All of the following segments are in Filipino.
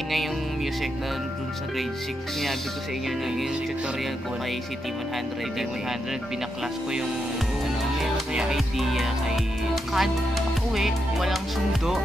okay yung music na dun sa grade 6. Sinabi ko sa inyo na yung tutorial ko kay CT100. CT100, binaklas ko yung ano, kaya idea kay CAD. Ako eh, walang sundo.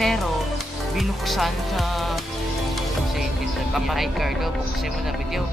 Pero binuksan sa kasi kapatid Carlo buksan mo na video.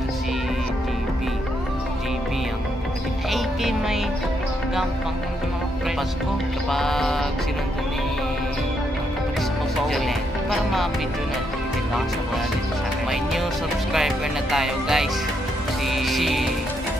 Na si JB JB ang kapatid ay kay may gampang ng mga friends ko. kapag sinundo ni sa pauwi para ma-video na. Lakas na wala dito sa akin. May new subscriber na tayo guys. Si si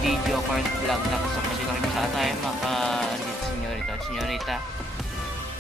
DJ Card Vlog nakasubscribe sa tayo maka dito senyorita senyorita.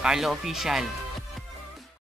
Carlo Official